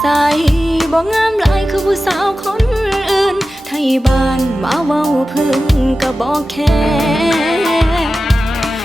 ใสๆบ่งามหลายคือผู้สาวคนอื่น ไทยบ้านมาเว้าพื้นก็บอกแค่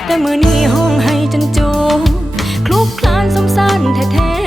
แต่มือนี้ห้องให้จนจูคลุกคลานสมสารแท้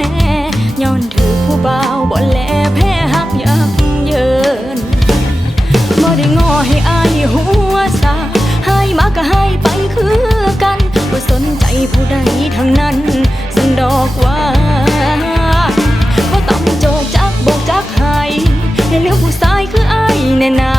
น่นา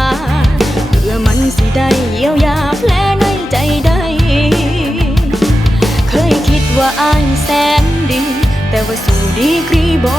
เพื่อมันสิได้เยียวยาแผลในใจได้ เคยคิดว่าอายแสนดี แต่ว่าสู่ดีกรีบอ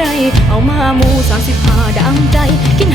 ได้ เอามาหมูสามสิบห้าดามใจกิน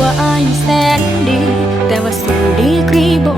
ว่าอายแสนดี แต่ว่าสู่ดีกรีบ่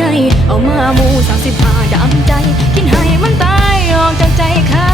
ได้ เอามาหมูสามสิบห้าดำใจ กินให้มันตายออกจากใจเขา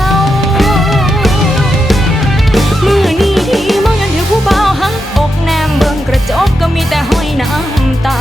มือนี้ที่มองยังถือผู้เบาหักอกแนมเบิ่งกระจกก็มีแต่ห้อยน้ำตา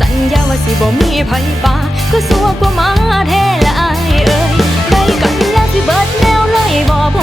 สัญญาว่าสิบ่มีไผป่าก็สัวกว่ามาแท้ละอายเอ่ยได้กันแล้วสิเบิดแนวเลยบ่โ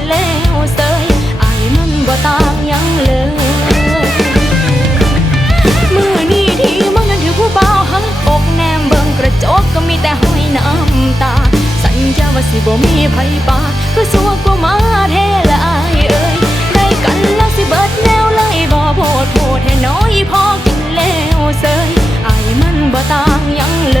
บ่มีไผป่าก็สัวกว่ามาแท้ลายเอ่ยได้กันแล้วสิเบิดแนวเลยบ่โพดโพดให้น้อยพอกินแล้วเสยไอายมันบ่ต่างยังเล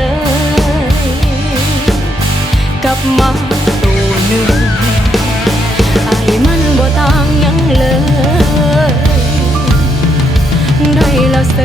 ย กลับมาตัวหนึ่งอายมันบ่ต่างยังเลยได้ละเส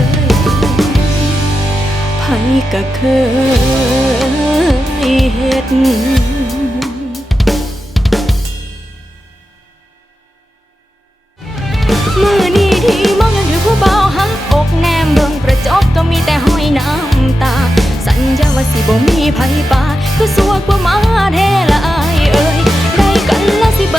ยไผก็เคย เฮ็ด